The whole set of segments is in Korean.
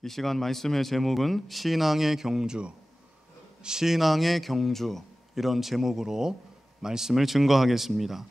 이 시간 말씀의 제목은 신앙의 경주, 신앙의 경주 이런 제목으로 말씀을 증거하겠습니다.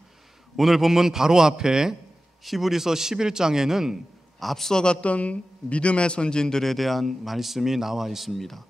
오늘 본문 바로 앞에 히브리서 11장에는 앞서갔던 믿음의 선진들에 대한 말씀이 나와 있습니다.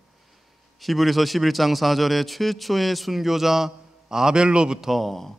히브리서 11장 4절에 최초의 순교자 아벨로부터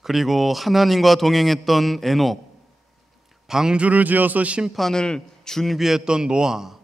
그리고 하나님과 동행했던 에녹, 방주를 지어서 심판을 준비했던 노아,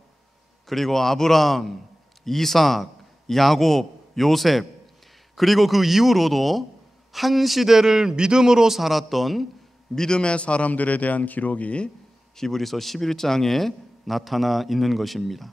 그리고 아브라함, 이삭, 야곱, 요셉, 그리고 그 이후로도 한 시대를 믿음으로 살았던 믿음의 사람들에 대한 기록이 히브리서 11장에 나타나 있는 것입니다.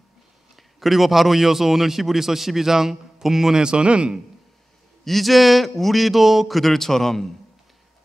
그리고 바로 이어서 오늘 히브리서 12장 본문에서는 이제 우리도 그들처럼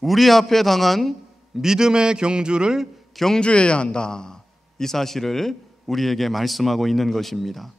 우리 앞에 당한 믿음의 경주를 경주해야 한다. 이 사실을 우리에게 말씀하고 있는 것입니다.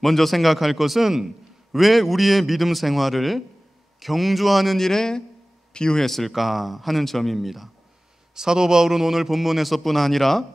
먼저 생각할 것은 왜 우리의 믿음 생활을 경주하는 일에 비유했을까 하는 점입니다. 사도 바울은 오늘 본문에서뿐 아니라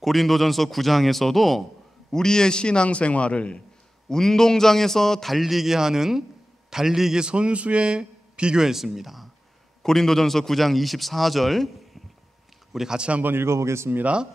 고린도전서 9장에서도 우리의 신앙 생활을 운동장에서 달리기 하는 달리기 선수에 비교했습니다. 고린도전서 9장 24절 우리 같이 한번 읽어보겠습니다.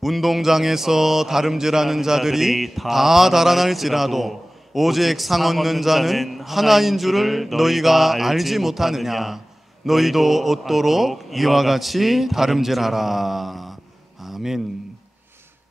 운동장에서 다름질하는 자들이 다 달아날지라도 오직 상 얻는 자는 하나인 줄을 너희가 알지 못하느냐. 너희도 얻도록 이와 같이 다름질하라. 아멘.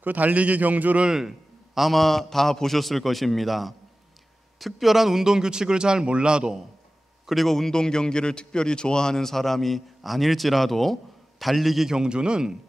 그 달리기 경주를 아마 다 보셨을 것입니다. 특별한 운동 규칙을 잘 몰라도 그리고 운동 경기를 특별히 좋아하는 사람이 아닐지라도 달리기 경주는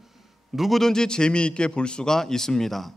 누구든지 재미있게 볼 수가 있습니다.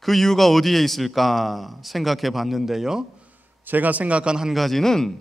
그 이유가 어디에 있을까 생각해 봤는데요. 제가 생각한 한 가지는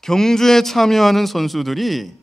경주에 참여하는 선수들이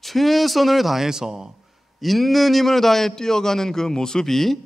최선을 다해서 있는 힘을 다해 뛰어가는 그 모습이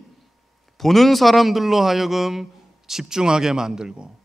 보는 사람들로 하여금 집중하게 만들고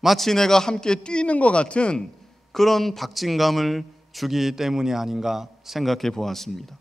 마치 내가 함께 뛰는 것 같은 그런 박진감을 주기 때문이 아닌가 생각해 보았습니다.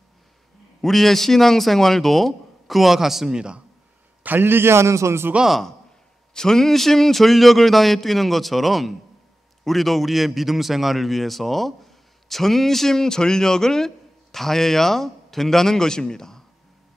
우리의 신앙생활도 그와 같습니다. 달리게 하는 선수가 전심 전력을 다해 뛰는 것처럼 우리도 우리의 믿음 생활을 위해서 전심 전력을 다해야 된다는 것입니다.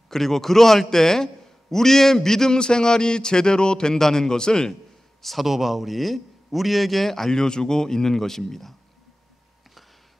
그리고 그러할 때 우리의 믿음 생활이 제대로 된다는 것을 사도 바울이 우리에게 알려주고 있는 것입니다.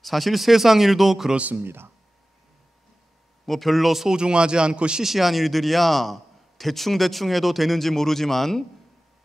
사실 세상 일도 그렇습니다. 뭐 별로 소중하지 않고 시시한 일들이야 대충대충 해도 되는지 모르지만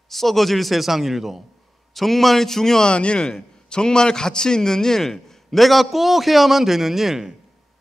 썩어질 세상 일도 정말 중요한 일, 정말 가치 있는 일, 내가 꼭 해야만 되는 일,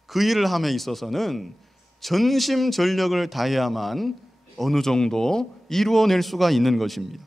그 일을 함에 있어서는 전심 전력을 다해야만 어느 정도 이루어낼 수가 있는 것입니다.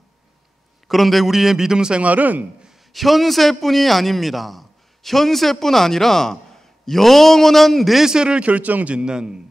그런데 우리의 믿음 생활은 현세뿐이 아닙니다. 현세뿐 아니라 영원한 내세를 결정짓는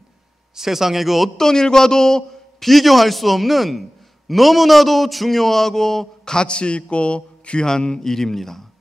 세상의 그 어떤 일과도 비교할 수 없는 너무나도 중요하고 가치 있고 귀한 일입니다.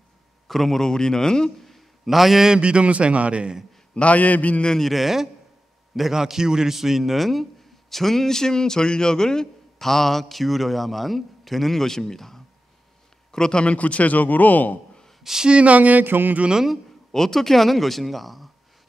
그러므로 우리는 나의 믿음 생활에, 나의 믿는 일에 내가 기울일 수 있는 전심 전력을 다 기울여야만 되는 것입니다. 그렇다면 구체적으로 신앙의 경주는 어떻게 하는 것인가?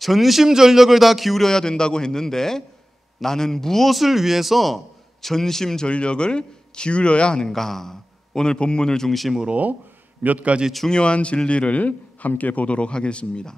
전심 전력을 다 기울여야 된다고 했는데 나는 무엇을 위해서 전심 전력을 기울여야 하는가? 오늘 본문을 중심으로 몇 가지 중요한 진리를 함께 보도록 하겠습니다.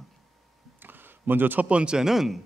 먼저 첫 번째는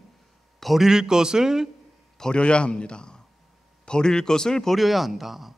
버릴 것을 버려야 합니다. 버릴 것을 버려야 한다.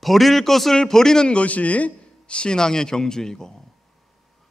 버릴 것을 버리는 것이 신앙의 경주이고,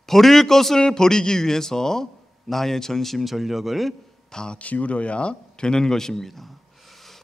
버릴 것을 버리기 위해서 나의 전심 전력을 다 기울여야 되는 것입니다.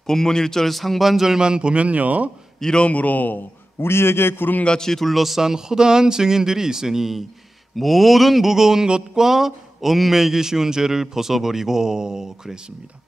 본문 1절 상반절만 보면요. 이러므로 우리에게 구름같이 둘러싼 허다한 증인들이 있으니 모든 무거운 것과 얽매이기 쉬운 죄를 벗어버리고 그랬습니다.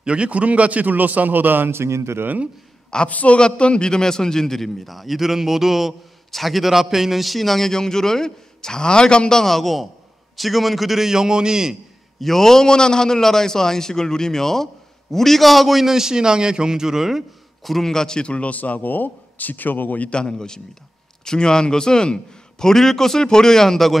여기 구름같이 둘러싼 허다한 증인들은 앞서 갔던 믿음의 선진들입니다. 이들은 모두 자기들 앞에 있는 신앙의 경주를 잘 감당하고 지금은 그들의 영혼이 영원한 하늘나라에서 안식을 누리며 우리가 하고 있는 신앙의 경주를 구름같이 둘러싸고 지켜보고 있다는 것입니다. 중요한 것은 버릴 것을 버려야 한다고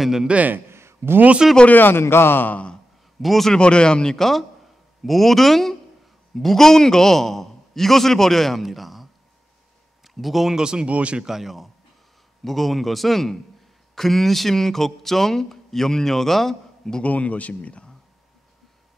했는데 무엇을 버려야 하는가? 무엇을 버려야 합니까? 모든 무거운 거, 이것을 버려야 합니다. 무거운 것은 무엇일까요? 무거운 것은 근심, 걱정, 염려가 무거운 것입니다.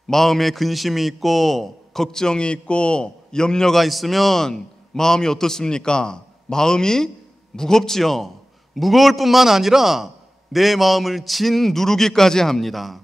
마음에 근심이 있고, 걱정이 있고, 염려가 있으면 마음이 어떻습니까? 마음이 무겁지요. 무거울 뿐만 아니라 내 마음을 진 누르기까지 합니다.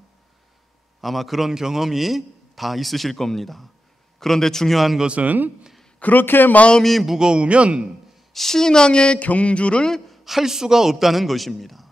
아마 그런 경험이 다 있으실 겁니다. 그런데 중요한 것은 그렇게 마음이 무거우면 신앙의 경주를 할 수가 없다는 것입니다.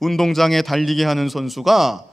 운동장에 달리기 하는 선수가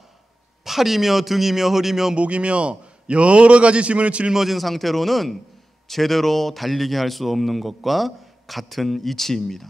팔이며 등이며 허리며 목이며 여러 가지 짐을 짊어진 상태로는 제대로 달리게 할 수 없는 것과 같은 이치입니다.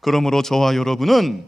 그러므로 저와 여러분은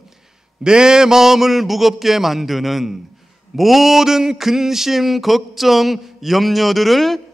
내 마음을 무겁게 만드는 모든 근심, 걱정, 염려들을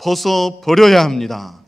벗어 버려야 합니다.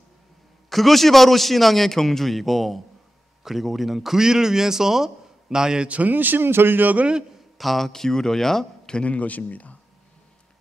그것이 바로 신앙의 경주이고, 그리고 우리는 그 일을 위해서 나의 전심 전력을 다 기울여야 되는 것입니다.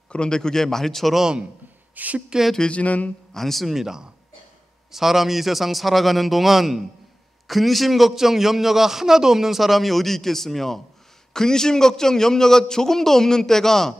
그런데 그게 말처럼 쉽게 되지는 않습니다. 사람이 이 세상 살아가는 동안 근심, 걱정, 염려가 하나도 없는 사람이 어디 있겠으며 근심, 걱정, 염려가 조금도 없는 때가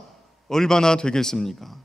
얼마나 되겠습니까?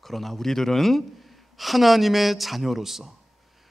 그러나 우리들은 하나님의 자녀로서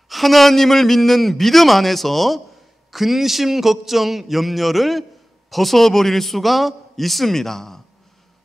하나님을 믿는 믿음 안에서 근심, 걱정, 염려를 벗어버릴 수가 있습니다.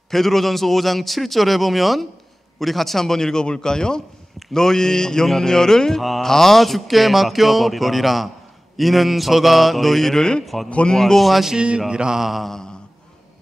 베드로전서 5장 7절에 보면 우리 같이 한번 읽어볼까요? 너희 염려를 다 주께 맡겨 버리라. 이는 저가 너희를 권고하시리라.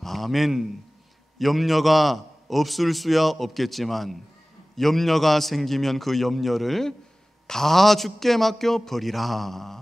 아멘. 염려가 없을 수야 없겠지만 염려가 생기면 그 염려를 다 죽게 맡겨 버리라.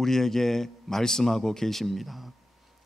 우리에게 말씀하고 계십니다.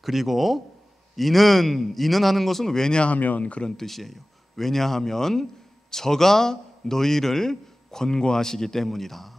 그리고 이는 이는 하는 것은 왜냐하면 그런 뜻이에요. 왜냐하면 저가 너희를 권고하시기 때문이다.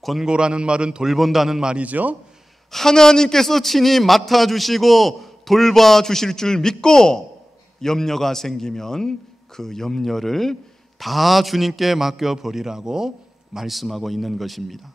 권고라는 말은 돌본다는 말이죠. 하나님께서 친히 맡아 주시고 돌봐 주실 줄 믿고 염려가 생기면 그 염려를 다 주님께 맡겨 버리라고 말씀하고 있는 것입니다.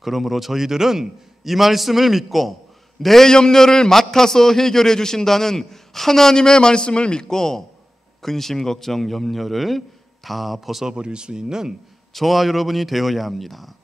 그러므로 저희들은 이 말씀을 믿고 내 염려를 맡아서 해결해 주신다는 하나님의 말씀을 믿고 근심, 걱정, 염려를 다 벗어버릴 수 있는 저와 여러분이 되어야 합니다.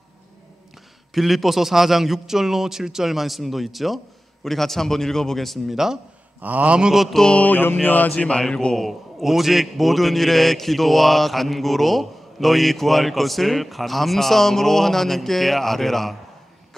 빌립보서 4장 6절로 7절 말씀도 있죠. 우리 같이 한번 읽어보겠습니다. 아무것도 염려하지 말고 오직 모든 일에 기도와 간구로 너희 구할 것을 감사함으로 하나님께 아뢰라.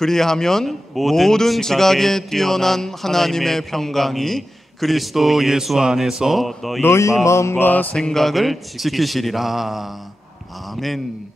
그리하면 모든 지각에 뛰어난 하나님의 평강이 그리스도 예수 안에서 너희 마음과 생각을 지키시리라. 아멘.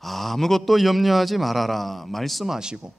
아무것도 염려하지 말아라 말씀하시고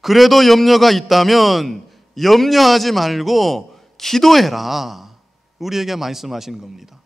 그래도 염려가 있다면 염려하지 말고 기도해라. 우리에게 말씀하신 겁니다.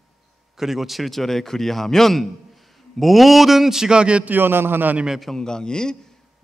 그리고 7절에 그리하면 모든 지각에 뛰어난 하나님의 평강이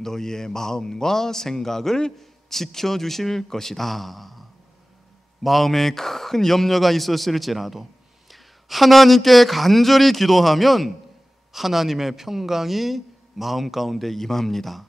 너희의 마음과 생각을 지켜주실 것이다. 마음에 큰 염려가 있었을지라도 하나님께 간절히 기도하면 하나님의 평강이 마음 가운데 임합니다.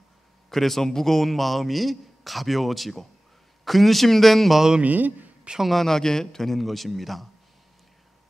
그래서 무거운 마음이 가벼워지고 근심된 마음이 평안하게 되는 것입니다.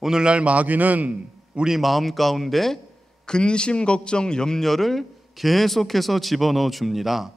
오늘날 마귀는 우리 마음 가운데 근심, 걱정, 염려를 계속해서 집어넣어 줍니다.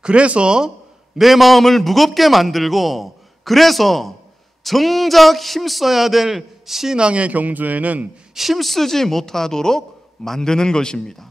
그래서 내 마음을 무겁게 만들고 그래서 정작 힘써야 될 신앙의 경주에는 힘쓰지 못하도록 만드는 것입니다.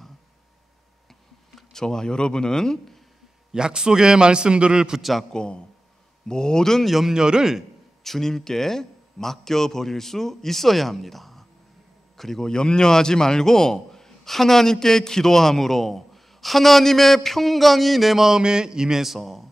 저와 여러분은 약속의 말씀들을 붙잡고 모든 염려를 주님께 맡겨버릴 수 있어야 합니다. 그리고 염려하지 말고 하나님께 기도함으로 하나님의 평강이 내 마음에 임해서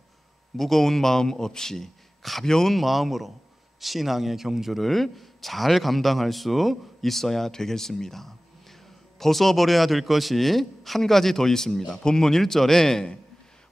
무거운 마음 없이 가벼운 마음으로 신앙의 경주를 잘 감당할 수 있어야 되겠습니다. 벗어버려야 될 것이 한 가지 더 있습니다. 본문 1절에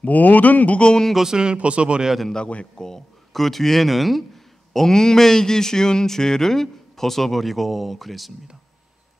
모든 무거운 것을 벗어버려야 된다고 했고 그 뒤에는 얽매이기 쉬운 죄를 벗어버리고 그랬습니다.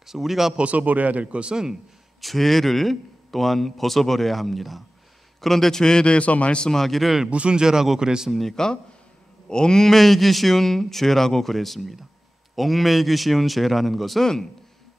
그래서 우리가 벗어버려야 될 것은 죄를 또한 벗어버려야 합니다. 그런데 죄에 대해서 말씀하기를 무슨 죄라고 그랬습니까? 얽매이기 쉬운 죄라고 그랬습니다. 얽매이기 쉬운 죄라는 것은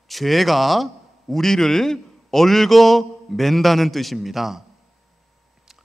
죄가 우리를 얽어 맨다는 뜻입니다.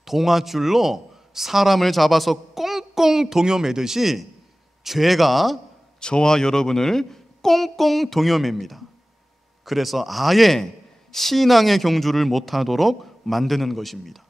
동아줄로 사람을 잡아서 꽁꽁 동여매듯이 죄가 저와 여러분을 꽁꽁 동여맵니다. 그래서 아예 신앙의 경주를 못하도록 만드는 것입니다.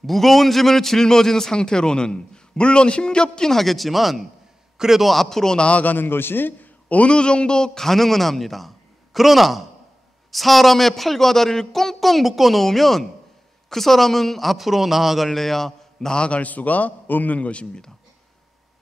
무거운 짐을 짊어진 상태로는 물론 힘겹긴 하겠지만 그래도 앞으로 나아가는 것이 어느 정도 가능은 합니다. 그러나 사람의 팔과 다리를 꽁꽁 묶어 놓으면 그 사람은 앞으로 나아갈래야 나아갈 수가 없는 것입니다.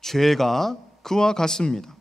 죄가 그와 같습니다.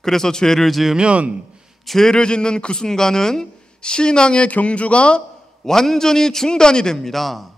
그래서 죄를 지으면 죄를 짓는 그 순간은 신앙의 경주가 완전히 중단이 됩니다.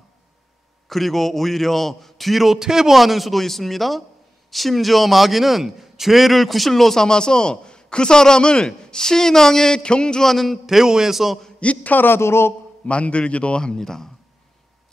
그리고 오히려 뒤로 퇴보하는 수도 있습니다. 심지어 마귀는 죄를 구실로 삼아서 그 사람을 신앙에 경주하는 대오에서 이탈하도록 만들기도 합니다.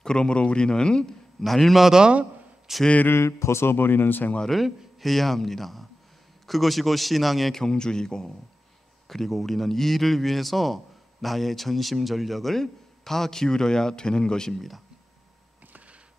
그러므로 우리는 날마다 죄를 벗어버리는 생활을 해야 합니다. 그것이 곧 신앙의 경주이고, 그리고 우리는 이 일을 위해서 나의 전심 전력을 다 기울여야 되는 것입니다.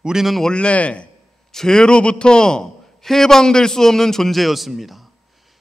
우리는 원래 죄로부터 해방될 수 없는 존재였습니다.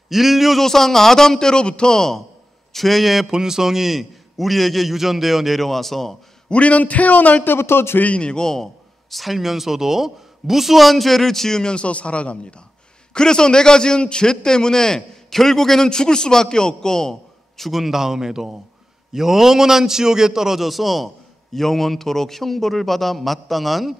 인류 조상 아담 때로부터 죄의 본성이 우리에게 유전되어 내려와서 우리는 태어날 때부터 죄인이고 살면서도 무수한 죄를 지으면서 살아갑니다. 그래서 내가 지은 죄 때문에 결국에는 죽을 수밖에 없고 죽은 다음에도 영원한 지옥에 떨어져서 영원토록 형벌을 받아 마땅한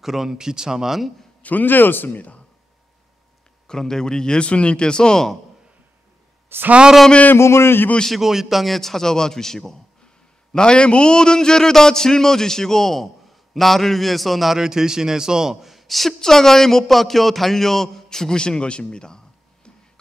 그런 비참한 존재였습니다. 그런데 우리 예수님께서 사람의 몸을 입으시고 이 땅에 찾아와 주시고 나의 모든 죄를 다 짊어지시고 나를 위해서 나를 대신해서 십자가에 못 박혀 달려 죽으신 것입니다.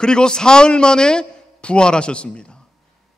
그리고 사흘 만에 부활하셨습니다.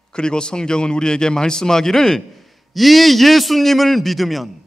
그리고 성경은 우리에게 말씀하기를 이 예수님을 믿으면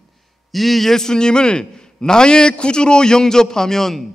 이 예수님을 나의 구주로 영접하면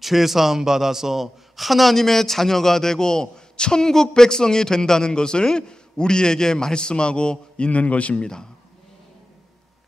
죄사함 받아서 하나님의 자녀가 되고 천국 백성이 된다는 것을 우리에게 말씀하고 있는 것입니다.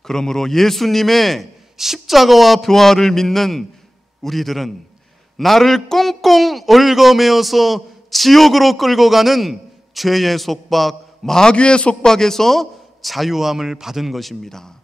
그러므로 예수님의 십자가와 부활을 믿는 우리들은 나를 꽁꽁 얽어매어서 지옥으로 끌고 가는 죄의 속박, 마귀의 속박에서 자유함을 받은 것입니다.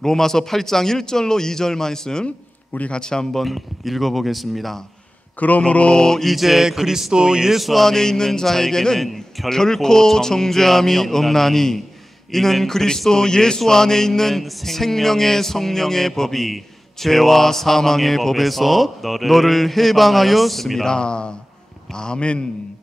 로마서 8장 1절로 2절 말씀 우리 같이 한번 읽어보겠습니다. 그러므로 이제 그리스도 예수 안에 있는 자에게는 결코 정죄함이 없나니 이는 그리스도 예수 안에 있는 생명의 성령의 법이 죄와 사망의 법에서 너를 해방하였습니다. 아멘.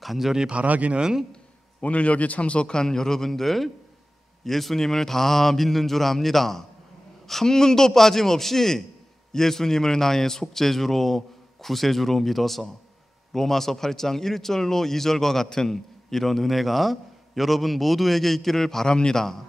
간절히 바라기는 오늘 여기 참석한 여러분들 예수님을 다 믿는 줄 압니다. 한 문도 빠짐없이 예수님을 나의 속죄주로 구세주로 믿어서 로마서 8장 1절로 2절과 같은 이런 은혜가 여러분 모두에게 있기를 바랍니다.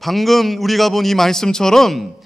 방금 우리가 본 이 말씀처럼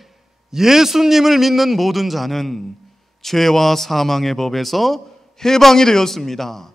예수님을 믿는 모든 자는 죄와 사망의 법에서 해방이 되었습니다.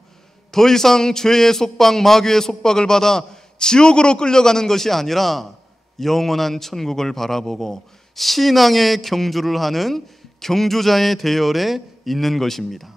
더 이상 죄의 속박, 마귀의 속박을 받아 지옥으로 끌려가는 것이 아니라 영원한 천국을 바라보고 신앙의 경주를 하는 경주자의 대열에 있는 것입니다.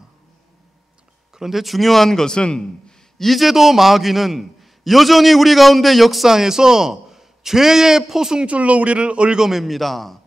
그런데 중요한 것은 이제도 마귀는 여전히 우리 가운데 역사해서 죄의 포승줄로 우리를 얽어맵니다.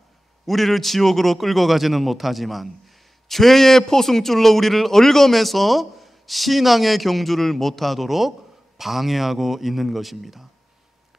우리를 지옥으로 끌고 가지는 못하지만 죄의 포승줄로 우리를 얽어매서 신앙의 경주를 못하도록 방해하고 있는 것입니다.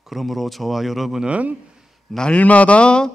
그러므로 저와 여러분은 날마다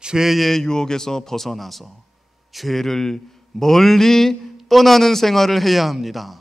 죄의 유혹에서 벗어나서 죄를 멀리 떠나는 생활을 해야 합니다.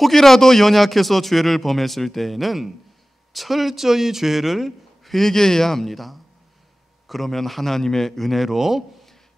혹이라도 연약해서 죄를 범했을 때에는 철저히 죄를 회개해야 합니다. 그러면 하나님의 은혜로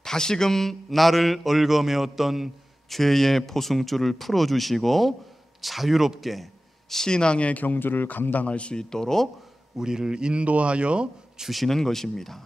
다시금 나를 얽어매었던 죄의 포승줄을 풀어주시고 자유롭게 신앙의 경주를 감당할 수 있도록 우리를 인도하여 주시는 것입니다.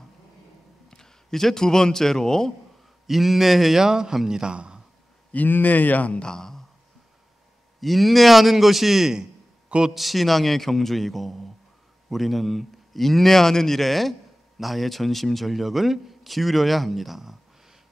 이제 두 번째로 인내해야 합니다. 인내해야 한다. 인내하는 것이 곧 신앙의 경주이고 우리는 인내하는 일에 나의 전심 전력을 기울여야 합니다.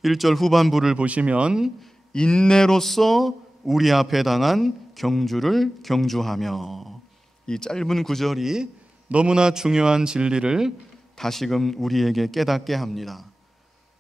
1절 후반부를 보시면 인내로서 우리 앞에 당한 경주를 경주하며 이 짧은 구절이 너무나 중요한 진리를 다시금 우리에게 깨닫게 합니다.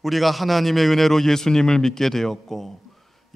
우리가 하나님의 은혜로 예수님을 믿게 되었고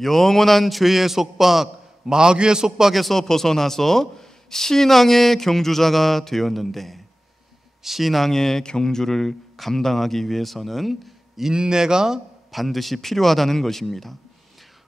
영원한 죄의 속박, 마귀의 속박에서 벗어나서 신앙의 경주자가 되었는데 신앙의 경주를 감당하기 위해서는 인내가 반드시 필요하다는 것입니다.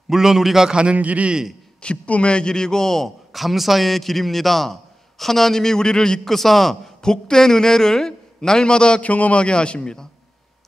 물론 우리가 가는 길이 기쁨의 길이고 감사의 길입니다. 하나님이 우리를 이끄사 복된 은혜를 날마다 경험하게 하십니다.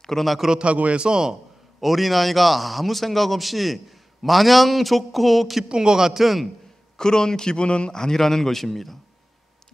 그러나 그렇다고 해서 어린아이가 아무 생각 없이 마냥 좋고 기쁜 것 같은 그런 기분은 아니라는 것입니다.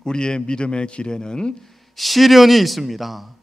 우리의 믿음의 길에는 시련이 있습니다.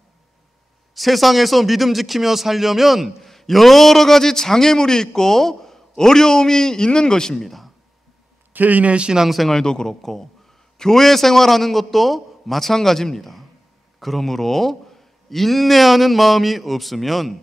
세상에서 믿음 지키며 살려면 여러 가지 장애물이 있고 어려움이 있는 것입니다. 개인의 신앙생활도 그렇고 교회 생활하는 것도 마찬가지입니다. 그러므로 인내하는 마음이 없으면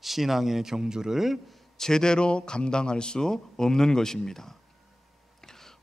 신앙의 경주를 제대로 감당할 수 없는 것입니다.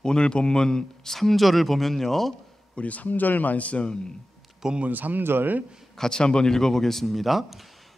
오늘 본문 3절을 보면요. 우리 3절 말씀 본문 3절 같이 한번 읽어 보겠습니다.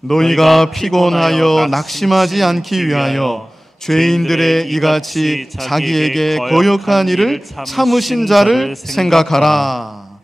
너희가 피곤하여 낙심하지 않기 위하여 죄인들의 이같이 자기에게 거역한 일을 참으신 자를 생각하라.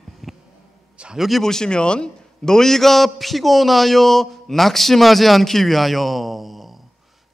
자, 여기 보시면 너희가 피곤하여 낙심하지 않기 위하여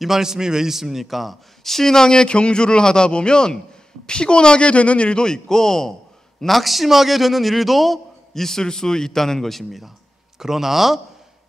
이 말씀이 왜 있습니까? 신앙의 경주를 하다 보면 피곤하게 되는 일도 있고 낙심하게 되는 일도 있을 수 있다는 것입니다. 그러나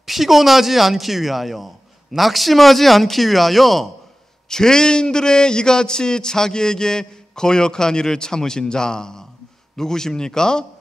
피곤하지 않기 위하여 낙심하지 않기 위하여 죄인들의 이같이 자기에게 거역한 일을 참으신 자 누구십니까?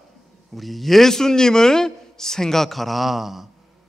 우리 예수님을 생각하라.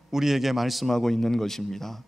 우리에게 말씀하고 있는 것입니다.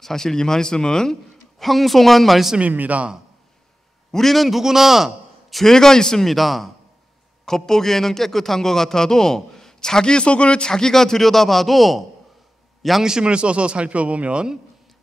사실 이 말씀은 황송한 말씀입니다. 우리는 누구나 죄가 있습니다. 겉보기에는 깨끗한 것 같아도 자기 속을 자기가 들여다봐도 양심을 써서 살펴보면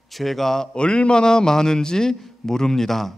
죄가 얼마나 많은지 모릅니다.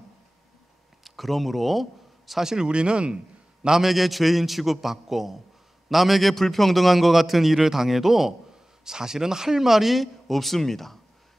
그러므로 사실 우리는 남에게 죄인 취급받고 남에게 불평등한 것 같은 일을 당해도 사실은 할 말이 없습니다.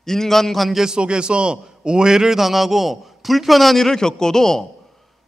인간 관계 속에서 오해를 당하고 불편한 일을 겪어도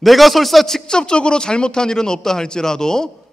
내가 설사 직접적으로 잘못한 일은 없다 할지라도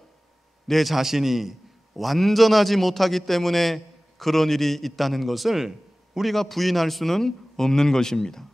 내 자신이 완전하지 못하기 때문에 그런 일이 있다는 것을 우리가 부인할 수는 없는 것입니다.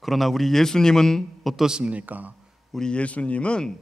그러나 우리 예수님은 어떻습니까? 우리 예수님은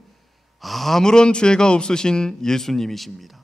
아무런 죄가 없으신 예수님이십니다.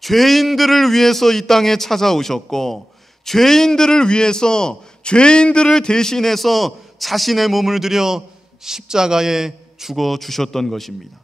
죄인들을 위해서 이 땅에 찾아오셨고, 죄인들을 위해서, 죄인들을 대신해서 자신의 몸을 들여 십자가에 죽어 주셨던 것입니다.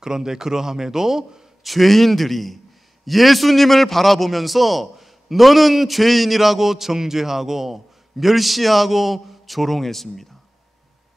그런데 그러함에도 죄인들이 예수님을 바라보면서 너는 죄인이라고 정죄하고 멸시하고 조롱했습니다.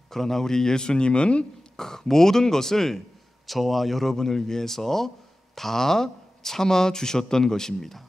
그러나 우리 예수님은 그 모든 것을 저와 여러분을 위해서 다 참아 주셨던 것입니다.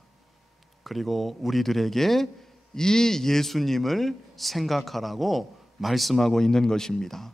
그리고 우리들에게 이 예수님을 생각하라고 말씀하고 있는 것입니다.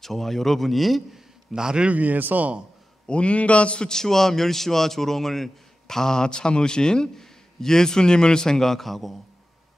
저와 여러분이 나를 위해서 온갖 수치와 멸시와 조롱을 다 참으신 예수님을 생각하고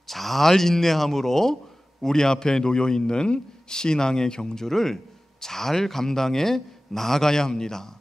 잘 인내함으로 우리 앞에 놓여 있는 신앙의 경주를 잘 감당해 나아가야 합니다.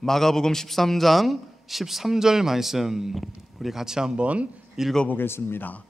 마가복음 13장 13절 말씀 우리 같이 한번 읽어 보겠습니다.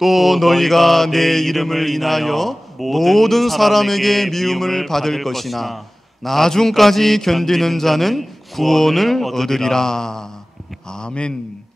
또 너희가 내 이름을 인하여 모든 사람에게 미움을 받을 것이나 나중까지 견디는 자는 구원을 얻으리라. 아멘.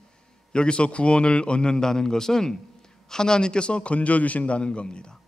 여기서 구원을 얻는다는 것은 하나님께서 건져 주신다는 겁니다.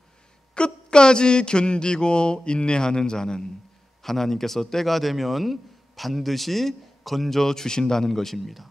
끝까지 견디고 인내하는 자는 하나님께서 때가 되면 반드시 건져 주신다는 것입니다.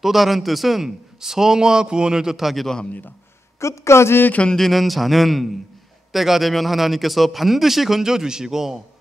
또 다른 뜻은 성화 구원을 뜻하기도 합니다. 끝까지 견디는 자는 때가 되면 하나님께서 반드시 건져 주시고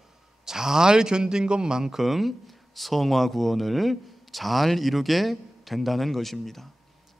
잘 견딘 것만큼 성화 구원을 잘 이루게 된다는 것입니다.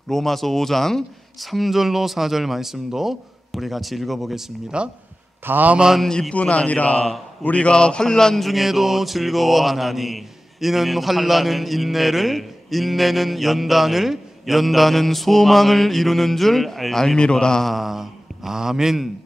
로마서 5장 3절로 4절 말씀도 우리 같이 읽어보겠습니다. 다만 이뿐 아니라 우리가 환란 중에도 즐거워하나니 이는 환란은 인내를 인내는 연단을 연단은 소망을 이루는 줄 알미로다. 아멘.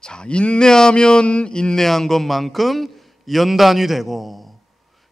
자, 인내하면 인내한 것만큼 연단이 되고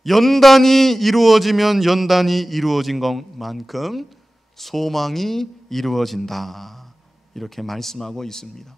연단이 이루어지면 연단이 이루어진 것만큼 소망이 이루어진다. 이렇게 말씀하고 있습니다.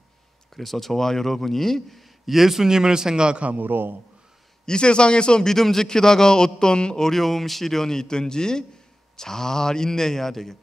그래서 저와 여러분이 예수님을 생각함으로 이 세상에서 믿음 지키다가 어떤 어려움, 시련이 있든지 잘 인내해야 되겠고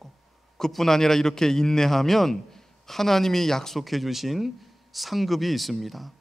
그뿐 아니라 이렇게 인내하면 하나님이 약속해 주신 상급이 있습니다.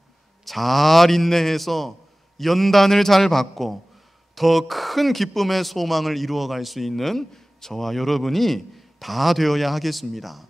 잘 인내해서 연단을 잘 받고 더 큰 기쁨의 소망을 이루어갈 수 있는 저와 여러분이 다 되어야 하겠습니다.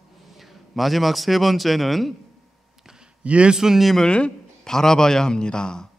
마지막 세 번째는 예수님을 바라봐야 합니다.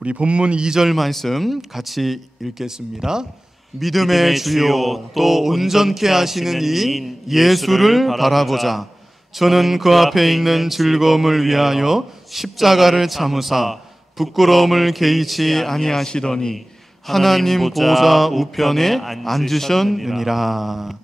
우리 본문 2절 말씀 같이 읽겠습니다. 믿음의 주요 또 온전케 하시는 이 예수를 바라보자. 저는 그 앞에 있는 즐거움을 위하여 십자가를 참으사 부끄러움을 개의치 아니하시더니 하나님 보좌 우편에 앉으셨느니라.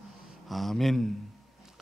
아멘.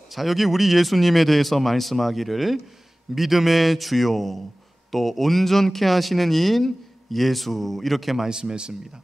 자, 여기 우리 예수님에 대해서 말씀하기를 믿음의 주요 또 온전케 하시는 이인 예수 이렇게 말씀했습니다.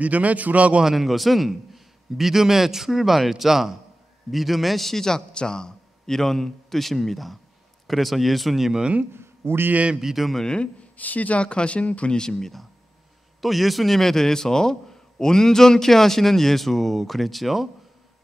믿음의 주라고 하는 것은 믿음의 출발자, 믿음의 시작자 이런 뜻입니다. 그래서 예수님은 우리의 믿음을 시작하신 분이십니다. 또 예수님에 대해서 온전케 하시는 예수 그랬지요.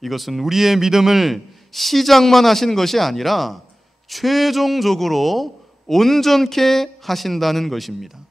이것은 우리의 믿음을 시작만 하신 것이 아니라 최종적으로 온전케 하신다는 것입니다.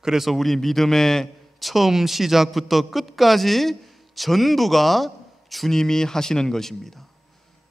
그래서 우리 믿음의 처음 시작부터 끝까지 전부가 주님이 하시는 것입니다.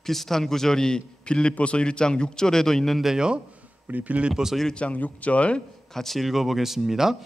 비슷한 구절이 빌립보서 1장 6절에도 있는데요. 우리 빌립보서 1장 6절 같이 읽어 보겠습니다.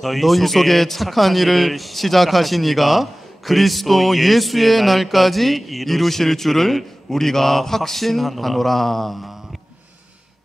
너희 속에 착한 일을 시작하신 이가 그리스도 예수의 날까지 이루실 줄을 우리가 확신하노라.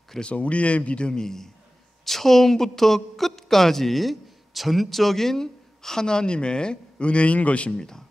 그래서 우리의 믿음이 처음부터 끝까지 전적인 하나님의 은혜인 것입니다.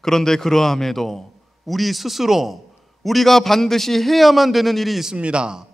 그런데 그러함에도 우리 스스로 우리가 반드시 해야만 되는 일이 있습니다.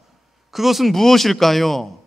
그것은 무엇일까요?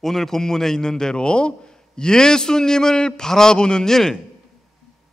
오늘 본문에 있는 대로 예수님을 바라보는 일,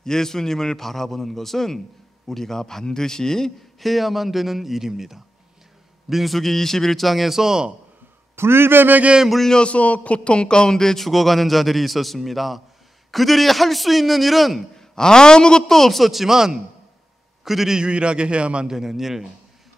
예수님을 바라보는 것은 우리가 반드시 해야만 되는 일입니다. 민수기 21장에서 불뱀에게 물려서 고통 가운데 죽어가는 자들이 있었습니다. 그들이 할 수 있는 일은 아무것도 없었지만 그들이 유일하게 해야만 되는 일,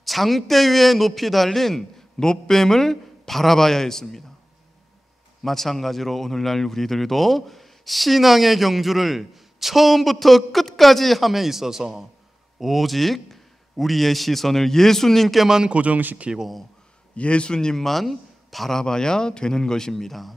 장대 위에 높이 달린 노뱀을 바라봐야 했습니다. 마찬가지로 오늘날 우리들도 신앙의 경주를 처음부터 끝까지 함에 있어서 오직 우리의 시선을 예수님께만 고정시키고 예수님만 바라봐야 되는 것입니다.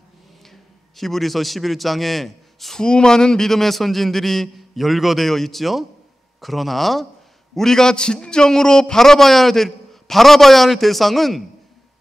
히브리서 11장에 수많은 믿음의 선진들이 열거되어 있죠. 그러나 우리가 진정으로 바라봐야 될, 바라봐야 할 대상은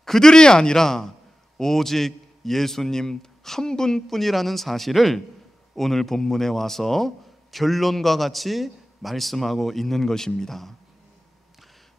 그들이 아니라 오직 예수님 한 분뿐이라는 사실을 오늘 본문에 와서 결론과 같이 말씀하고 있는 것입니다.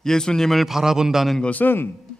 예수님을 바라본다는 것은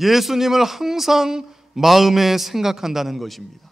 예수님을 항상 마음에 생각한다는 것입니다.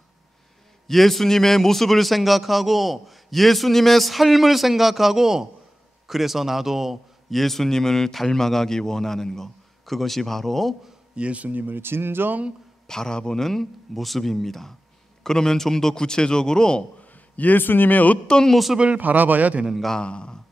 예수님의 모습을 생각하고 예수님의 삶을 생각하고 그래서 나도 예수님을 닮아가기 원하는 것. 그것이 바로 예수님을 진정 바라보는 모습입니다. 그러면 좀 더 구체적으로 예수님의 어떤 모습을 바라봐야 되는가?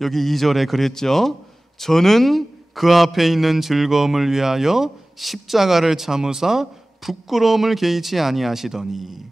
여기 2절에 그랬죠. 저는 그 앞에 있는 즐거움을 위하여 십자가를 참으사 부끄러움을 개의치 아니하시더니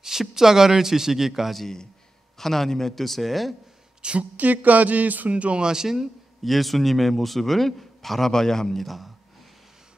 십자가를 지시기까지 하나님의 뜻에 죽기까지 순종하신 예수님의 모습을 바라봐야 합니다.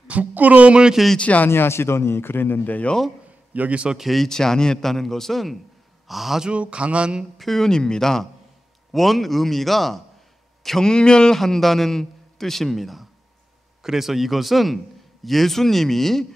부끄러움을 개의치 아니하시더니 그랬는데요. 여기서 개의치 아니했다는 것은 아주 강한 표현입니다. 원 의미가 경멸한다는 뜻입니다. 그래서 이것은 예수님이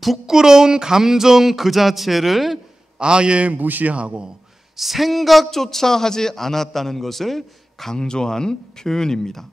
부끄러운 감정 그 자체를 아예 무시하고 생각조차 하지 않았다는 것을 강조한 표현입니다.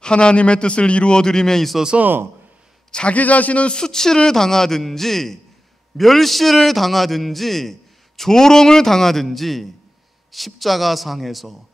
하나님의 뜻을 이루어 드림에 있어서 자기 자신은 수치를 당하든지 멸시를 당하든지 조롱을 당하든지 십자가 상에서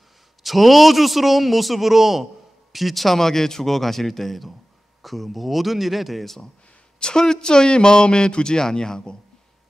저주스러운 모습으로 비참하게 죽어 가실 때에도 그 모든 일에 대해서 철저히 마음에 두지 아니하고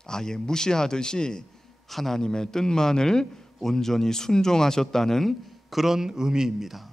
아예 무시하듯이 하나님의 뜻만을 온전히 순종하셨다는 그런 의미입니다.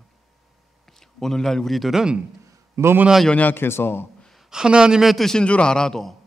오늘날 우리들은 너무나 연약해서 하나님의 뜻인 줄 알아도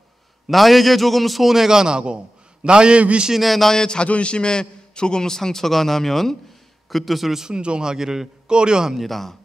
나에게 조금 손해가 나고 나의 위신에 나의 자존심에 조금 상처가 나면 그 뜻을 순종하기를 꺼려 합니다.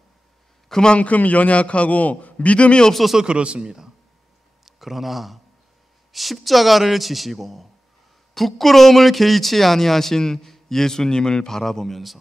그만큼 연약하고 믿음이 없어서 그렇습니다. 그러나 십자가를 지시고 부끄러움을 개의치 아니하신 예수님을 바라보면서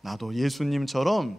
나도 예수님처럼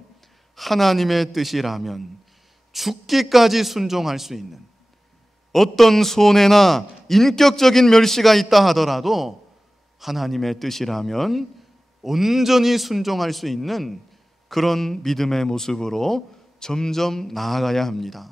하나님의 뜻이라면 죽기까지 순종할 수 있는 어떤 손해나 인격적인 멸시가 있다 하더라도 하나님의 뜻이라면 온전히 순종할 수 있는 그런 믿음의 모습으로 점점 나아가야 합니다.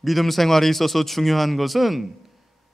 믿음 생활에 있어서 중요한 것은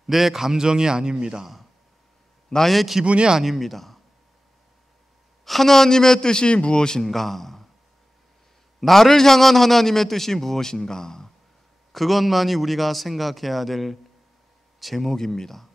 내 감정이 아닙니다. 나의 기분이 아닙니다. 하나님의 뜻이 무엇인가? 나를 향한 하나님의 뜻이 무엇인가? 그것만이 우리가 생각해야 될 제목입니다.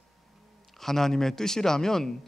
하나님의 뜻이라면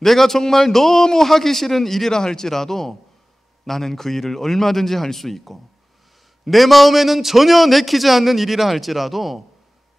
내가 정말 너무 하기 싫은 일이라 할지라도 나는 그 일을 얼마든지 할 수 있고 내 마음에는 전혀 내키지 않는 일이라 할지라도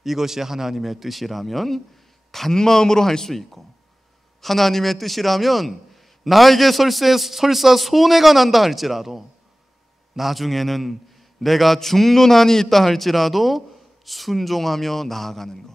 이것이 하나님의 뜻이라면 단마음으로 할 수 있고 하나님의 뜻이라면 나에게 설사, 설사 손해가 난다 할지라도 나중에는 내가 죽는 한이 있다 할지라도 순종하며 나아가는 것.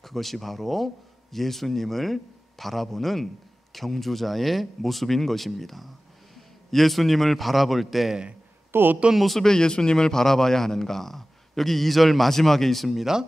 그것이 바로 예수님을 바라보는 경주자의 모습인 것입니다. 예수님을 바라볼 때 또 어떤 모습의 예수님을 바라봐야 하는가? 여기 2절 마지막에 있습니다.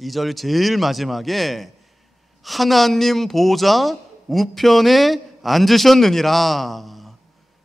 2절 제일 마지막에 하나님 보좌 우편에 앉으셨느니라.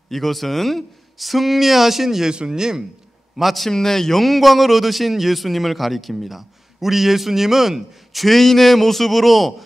이것은 승리하신 예수님, 마침내 영광을 얻으신 예수님을 가리킵니다. 우리 예수님은 죄인의 모습으로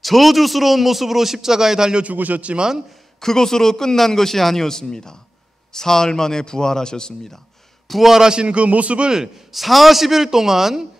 저주스러운 모습으로 십자가에 달려 죽으셨지만 그것으로 끝난 것이 아니었습니다. 사흘 만에 부활하셨습니다. 부활하신 그 모습을 40일 동안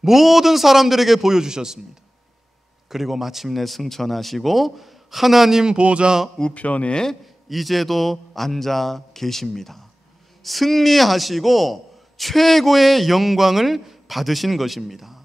모든 사람들에게 보여주셨습니다. 그리고 마침내 승천하시고 하나님 보좌 우편에 이제도 앉아 계십니다. 승리하시고 최고의 영광을 받으신 것입니다.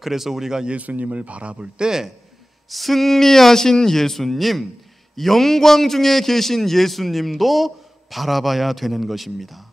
그래서 우리가 예수님을 바라볼 때 승리하신 예수님, 영광 중에 계신 예수님도 바라봐야 되는 것입니다.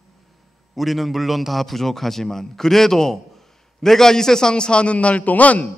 우리는 물론 다 부족하지만 그래도 내가 이 세상 사는 날 동안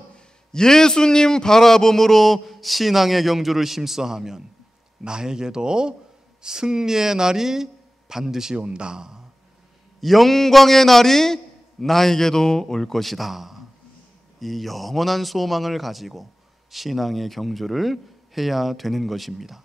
예수님 바라봄으로 신앙의 경주를 심서하면 나에게도 승리의 날이 반드시 온다. 영광의 날이 나에게도 올 것이다. 이 영원한 소망을 가지고 신앙의 경주를 해야 되는 것입니다.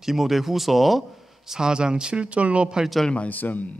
디모데 후서 4장 7절로 8절 말씀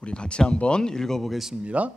우리 같이 한번 읽어보겠습니다.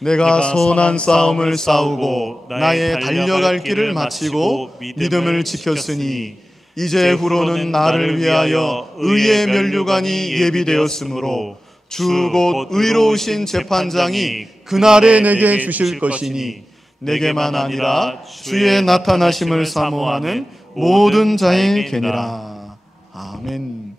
내가 선한 싸움을 싸우고 나의 달려갈 길을 마치고 믿음을 지켰으니 이제 후로는 나를 위하여 의의 면류관이 예비되었으므로 주 곧 의로우신 재판장이 그날에 내게 주실 것이니 내게만 아니라 주의 나타나심을 사모하는 모든 자에게니라. 아멘.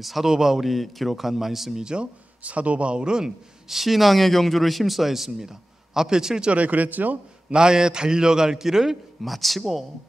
사도 바울이 기록한 말씀이죠. 사도 바울은 신앙의 경주를 힘써했습니다. 앞에 7절에 그랬죠. 나의 달려갈 길을 마치고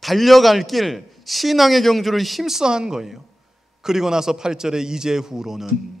달려갈 길 신앙의 경주를 힘써한 거예요. 그리고 나서 8절에 이제 후로는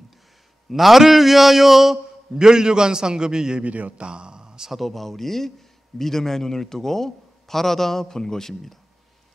나를 위하여 멸류관 상급이 예비되었다. 사도 바울이 믿음의 눈을 뜨고 바라다 본 것입니다.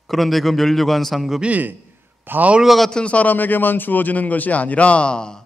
그런데 그 멸류관 상급이 바울과 같은 사람에게만 주어지는 것이 아니라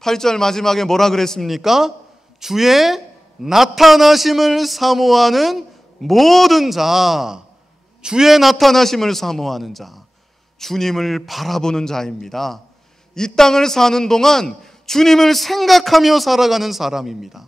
8절 마지막에 뭐라 그랬습니까? 주의 나타나심을 사모하는 모든 자, 주의 나타나심을 사모하는 자, 주님을 바라보는 자입니다. 이 땅을 사는 동안 주님을 생각하며 살아가는 사람입니다.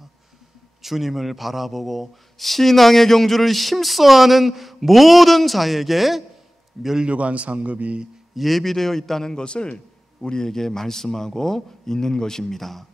주님을 바라보고 신앙의 경주를 힘써하는 모든 자에게 멸류관 상급이 예비되어 있다는 것을 우리에게 말씀하고 있는 것입니다.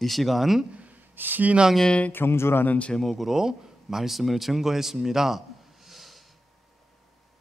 이 시간 신앙의 경주라는 제목으로 말씀을 증거했습니다.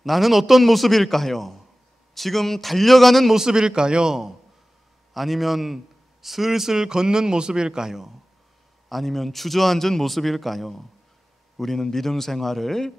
나는 어떤 모습일까요? 지금 달려가는 모습일까요? 아니면 슬슬 걷는 모습일까요? 아니면 주저앉은 모습일까요? 우리는 믿음 생활을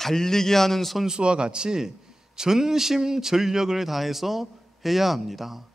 달리기 하는 선수와 같이 전심 전력을 다해서 해야 합니다.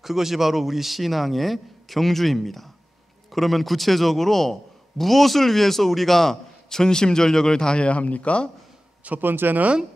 그것이 바로 우리 신앙의 경주입니다. 그러면 구체적으로 무엇을 위해서 우리가 전심 전력을 다해야 합니까? 첫 번째는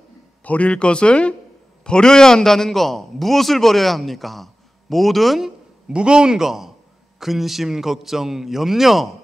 버릴 것을 버려야 한다는 거. 무엇을 버려야 합니까? 모든 무거운 거, 근심, 걱정, 염려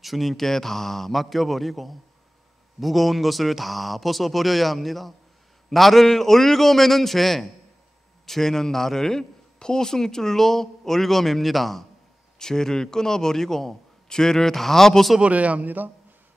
주님께 다 맡겨버리고 무거운 것을 다 벗어버려야 합니다. 나를 얽어매는 죄, 죄는 나를 포승줄로 얽어맵니다. 죄를 끊어버리고 죄를 다 벗어버려야 합니다.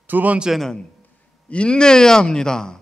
두 번째는 인내해야 합니다.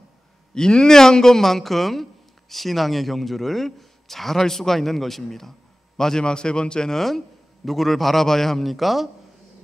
인내한 것만큼 신앙의 경주를 잘 할 수가 있는 것입니다. 마지막 세 번째는 누구를 바라봐야 합니까?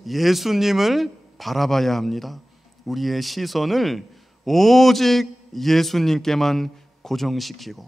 예수님을 바라봐야 합니다. 우리의 시선을 오직 예수님께만 고정시키고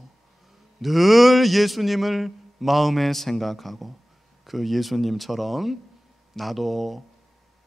늘 예수님을 마음에 생각하고 그 예수님처럼 나도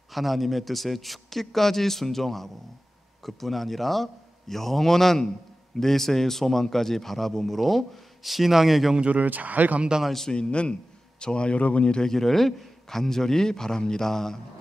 하나님의 뜻에 죽기까지 순종하고 그뿐 아니라 영원한 내세의 소망까지 바라봄으로 신앙의 경주를 잘 감당할 수 있는 저와 여러분이 되기를 간절히 바랍니다.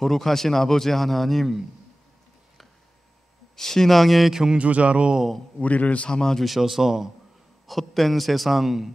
거룩하신 아버지 하나님, 신앙의 경주자로 우리를 삼아 주셔서 헛된 세상,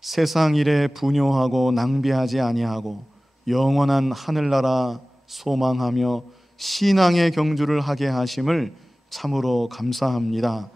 세상 일에 분요하고 낭비하지 아니하고 영원한 하늘나라 소망하며 신앙의 경주를 하게 하심을 참으로 감사합니다.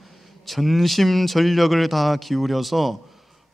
전심 전력을 다 기울여서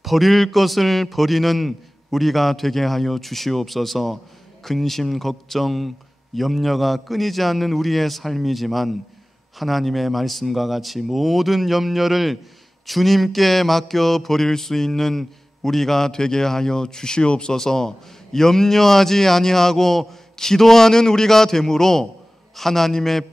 버릴 것을 버리는 우리가 되게 하여 주시옵소서. 근심, 걱정, 염려가 끊이지 않는 우리의 삶이지만 하나님의 말씀과 같이 모든 염려를 주님께 맡겨 버릴 수 있는 우리가 되게 하여 주시옵소서. 염려하지 아니하고 기도하는 우리가 되므로 하나님의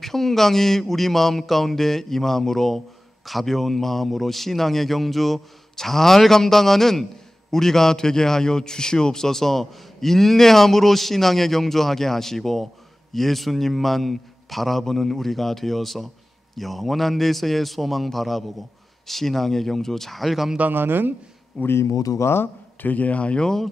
평강이 우리 마음 가운데 임함으로 가벼운 마음으로 신앙의 경주 잘 감당하는 우리가 되게 하여 주시옵소서 인내함으로 신앙의 경주하게 하시고 예수님만 바라보는 우리가 되어서 영원한 내세의 소망 바라보고 신앙의 경주 잘 감당하는 우리 모두가 되게 하여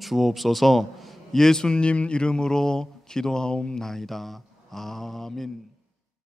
주옵소서 예수님 이름으로 기도하옵나이다. 아멘.